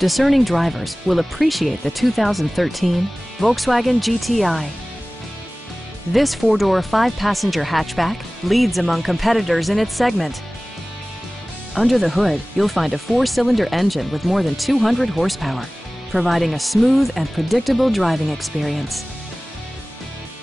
discerning drivers will appreciate the 2013 Volkswagen GTI. This four-door, five-passenger hatchback leads among competitors in its segment. Under the hood, you'll find a four-cylinder engine with more than 200 horsepower, providing a smooth and predictable driving experience.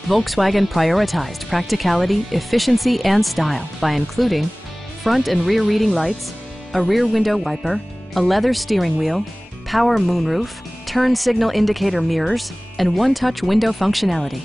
Volkswagen prioritized practicality, efficiency, and style by including front and rear reading lights, a rear window wiper, a leather steering wheel, power moonroof, turn signal indicator mirrors, and one-touch window functionality.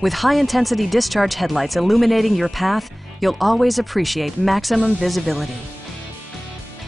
With high-intensity discharge headlights illuminating your path, you'll always appreciate maximum visibility.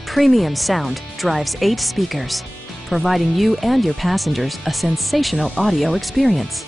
Premium sound drives eight speakers, providing you and your passengers a sensational audio experience.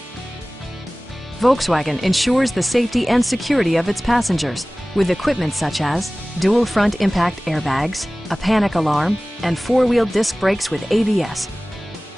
Volkswagen ensures the safety and security of its passengers with equipment such as dual front impact airbags, a panic alarm, and four-wheel disc brakes with ABS.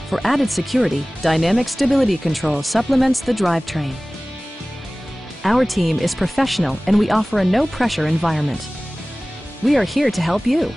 For added security, Dynamic Stability Control supplements the drivetrain. Our team is professional and we offer a no-pressure environment. We are here to help you.